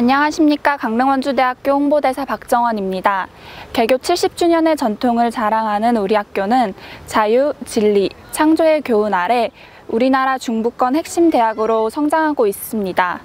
안녕하십니까 강릉원주대학교 홍보대사 박정원입니다. 개교 70주년의 전통을 자랑하는 우리 학교는 자유, 진리, 창조의 교훈 아래 우리나라 중부권 핵심 대학으로 성장하고 있습니다.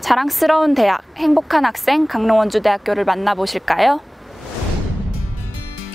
자랑스러운 대학, 행복한 학생 강릉원주대학교를 만나보실까요?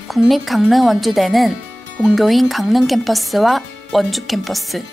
국립 강릉원주대는 본교인 강릉 캠퍼스와 원주 캠퍼스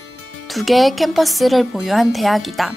두 개의 캠퍼스를 보유한 대학이다.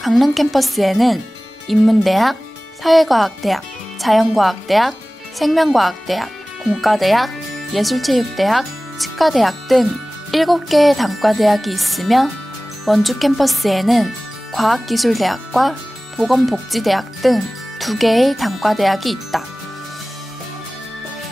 강릉 캠퍼스에는 인문대학, 사회과학대학, 자연과학대학, 생명과학대학, 공과대학, 예술체육대학, 치과대학 등 7개의 단과대학이 있으며 원주 캠퍼스에는 과학기술대학과 보건복지대학 등 2개의 단과대학이 있다.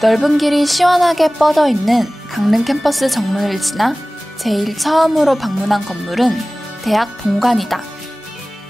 넓은 길이 시원하게 뻗어 있는 강릉 캠퍼스 정문을 지나 제일 처음으로 방문한 건물은 대학 본관이다.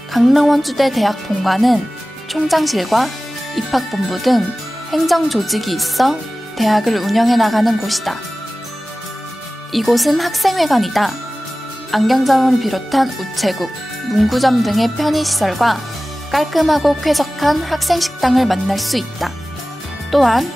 강릉원주대 대학 본관은 총장실과 입학본부 등 행정 조직이 있어 대학을 운영해 나가는 곳이다. 이곳은 학생회관이다. 안경점을 비롯한 우체국, 문구점 등의 편의시설과 깔끔하고 쾌적한 학생식당을 만날 수 있다. 또한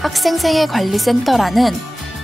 학생생애관리센터라는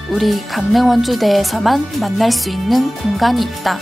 우리 강릉원주대에서만 만날 수 있는 공간이 있다.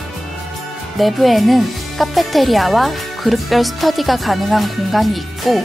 내부에는 카페테리아와 그룹별 스터디가 가능한 공간이 있고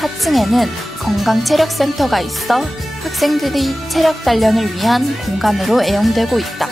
4층에는 건강체력센터가 있어 학생들이 체력 단련을 위한 공간으로 애용되고 있다.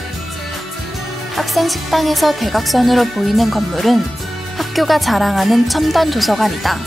학생 식당에서 대각선으로 보이는 건물은 학교가 자랑하는 첨단 도서관이다.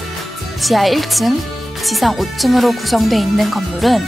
지하 1층, 지상 5층으로 구성되어 있는 건물은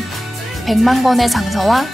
100만 권의 장서와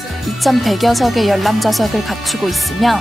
2,100여 석의 열람좌석을 갖추고 있으며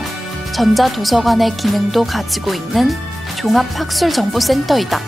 전자도서관의 기능도 가지고 있는 종합학술정보센터이다.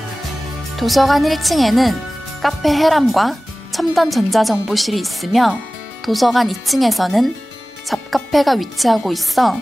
도서관 1층에는 카페 해람과 첨단 전자정보실이 있으며 도서관 2층에서는 잡카페가 위치하고 있어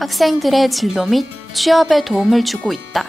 학생들의 진로 및 취업에 도움을 주고 있다.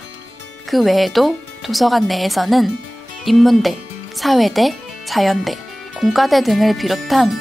그 외에도 도서관 내에서는 인문대, 사회대, 자연대, 공과대 등을 비롯한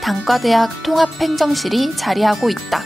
단과대학 통합행정실이 자리하고 있다.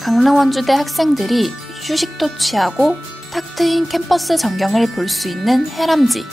강릉원주대 학생들이 휴식도 취하고 탁 트인 캠퍼스 전경을 볼 수 있는 해람지.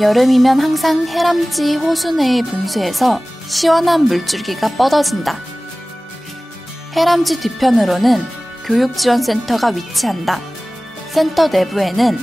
여름이면 항상 해람지 호수내의 분수에서 시원한 물줄기가 뻗어진다. 해람지 뒤편으로는 교육지원센터가 위치한다. 센터 내부에는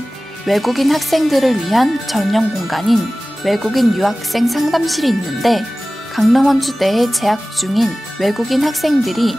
외국인 학생들을 위한 전용 공간인 외국인 유학생 상담실이 있는데 강릉원주대에 재학 중인 외국인 학생들이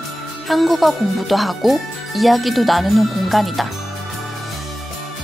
한국어 공부도 하고 이야기도 나누는 공간이다.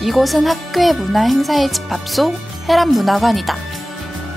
이곳은 학교의 문화 행사의 집합소 해람문화관이다.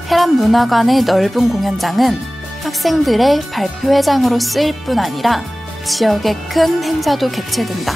해람문화관의 넓은 공연장은 학생들의 발표회장으로 쓰일 뿐 아니라 지역의 큰 행사도 개최된다.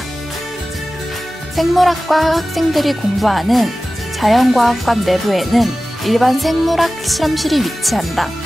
생물학과 학생들이 공부하는 자연과학관 내부에는 일반 생물학 실험실이 위치한다.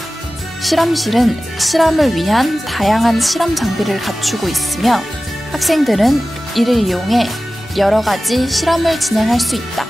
실험실은 실험을 위한 다양한 실험 장비를 갖추고 있으며 학생들은 이를 이용해 여러 가지 실험을 진행할 수 있다.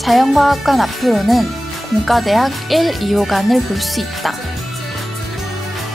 자연과학관 앞으로는 공과대학 1, 2호관을 볼 수 있다.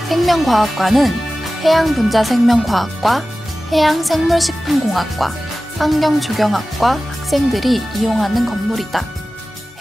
생명과학관은 해양분자생명과학과, 해양생물식품공학과, 환경조경학과 학생들이 이용하는 건물이다.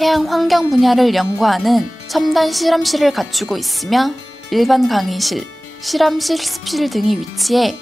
해양 환경 분야를 연구하는 첨단 실험실을 갖추고 있으며 일반 강의실, 실험실 습실 등이 위치해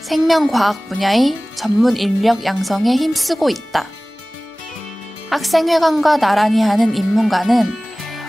생명과학 분야의 전문 인력 양성에 힘쓰고 있다. 학생회관과 나란히 하는 인문관은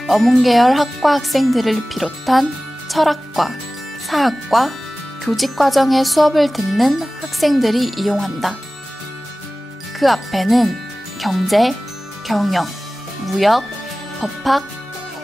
어문계열 학과 학생들을 비롯한 철학과, 사학과, 교직과정의 수업을 듣는 학생들이 이용한다. 그 앞에는 경제, 경영, 무역, 법학,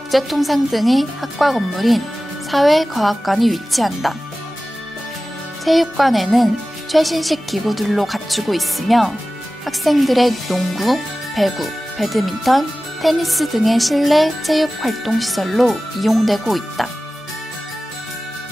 국제통상 등의 학과 건물인 사회과학관이 위치한다. 체육관에는 최신식 기구들로 갖추고 있으며 학생들의 농구, 배구, 배드민턴, 테니스 등의 실내 체육 활동 시설로 이용되고 있다.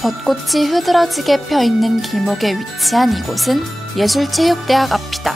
벚꽃이 흐드러지게 펴 있는 길목에 위치한 이곳은 예술체육대학 앞이다.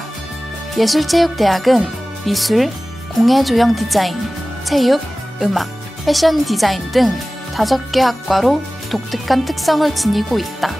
예술체육대학은 미술, 공예 조형 디자인, 체육, 음악, 패션 디자인 등 다섯 개 학과로 독특한 특성을 지니고 있다.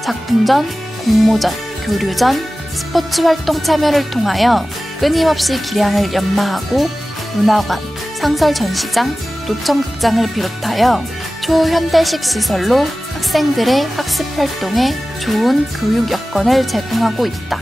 작품전, 공모전, 교류전, 스포츠 활동 참여를 통하여 끊임없이 기량을 연마하고 문화관, 상설 전시장, 노천극장을 비롯하여 초현대식 시설로 학생들의 학습 활동에 좋은 교육 여건을 제공하고 있다.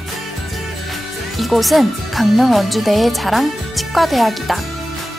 이곳은 강릉 원주대의 자랑 치과대학이다.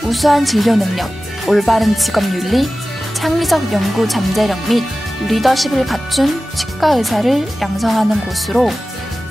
우수한 진료 능력, 올바른 직업 윤리, 창의적 연구 잠재력 및 리더십을 갖춘 치과 의사를 양성하는 곳으로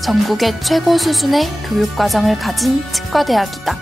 전국의 최고 수준의 교육 과정을 가진 치과대학이다.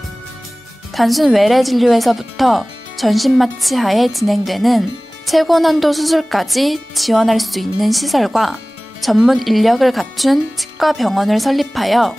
단순 외래 진료에서부터 전신 마취 하에 진행되는 최고 난도 수술까지 지원할 수 있는 시설과 전문 인력을 갖춘 치과 병원을 설립하여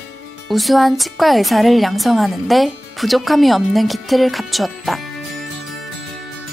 우수한 치과 의사를 양성하는데 부족함이 없는 기틀을 갖추었다.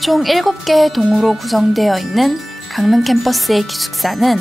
총 7개의 동으로 구성되어 있는 강릉 캠퍼스의 기숙사는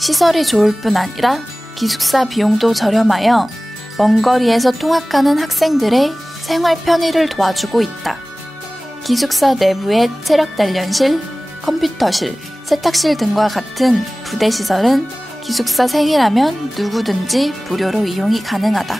시설이 좋을 뿐 아니라 기숙사 비용도 저렴하여 먼 거리에서 통학하는 학생들의 생활 편의를 도와주고 있다. 기숙사 내부의 체력 단련실, 컴퓨터실, 세탁실 등과 같은 부대 시설은 기숙사 생이라면 누구든지 무료로 이용이 가능하다.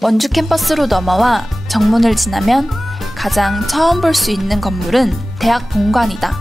원주 캠퍼스로 넘어와 정문을 지나면 가장 처음 볼 수 있는 건물은 대학 본관이다.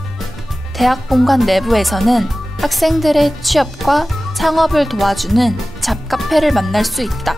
대학 본관 내부에서는 학생들의 취업과 창업을 도와주는 잡카페를 만날 수 있다.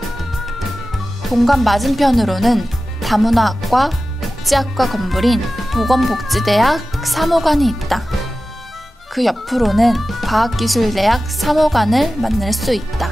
본관 맞은편으로는 다문화학과 복지학과 건물인 보건복지대학 3호관이 있다. 그 옆으로는 과학기술대학 3호관을 만날 수 있다.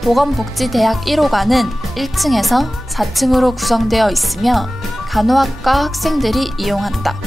보건복지대학 1호관은 1층에서 4층으로 구성되어 있으며 간호학과 학생들이 이용한다.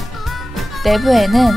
내부에는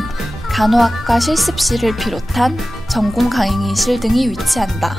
간호학과 실습실을 비롯한 전공 강의실 등이 위치한다.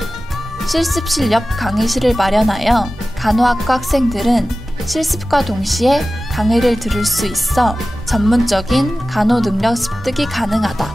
실습실 옆 강의실을 마련하여 간호학과 학생들은 실습과 동시에 강의를 들을 수 있어 전문적인 간호 능력 습득이 가능하다.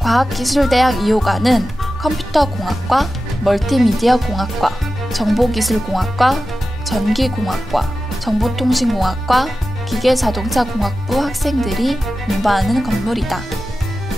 과학기술대학 2호관은 컴퓨터공학과, 멀티미디어 공학과, 정보기술공학과, 전기공학과, 정보통신공학과, 기계자동차공학부 학생들이 공부하는 건물이다.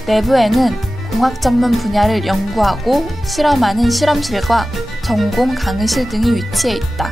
내부에는 공학 전문 분야를 연구하고 실험하는 실험실과 전공 강의실 등이 위치해 있다.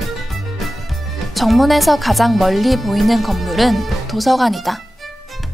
정문에서 가장 멀리 보이는 건물은 도서관이다.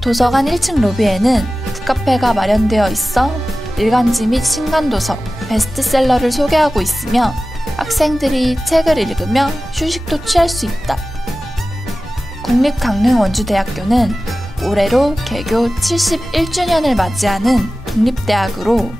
도서관 1층 로비에는 북카페가 마련되어 있어 일간지 및 신간도서, 베스트셀러를 소개하고 있으며 학생들이 책을 읽으며 휴식도 취할 수 있다. 국립강릉원주대학교는 올해로 개교 71주년을 맞이하는 국립대학으로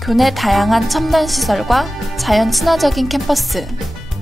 교내 다양한 첨단 시설과 자연 친화적인 캠퍼스,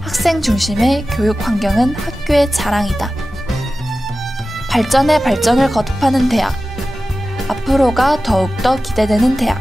학생 중심의 교육 환경은 학교의 자랑이다. 발전에 발전을 거듭하는 대학. 앞으로가 더욱더 기대되는 대학.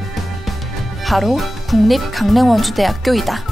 바로 국립강릉원주대학교이다.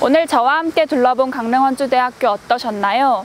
오늘 저와 함께 둘러본 강릉원주대학교 어떠셨나요?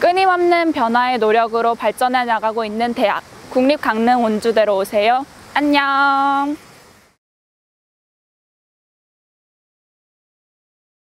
끊임없는 변화의 노력으로 발전해 나가고 있는 대학 국립강릉원주대로 오세요. 안녕.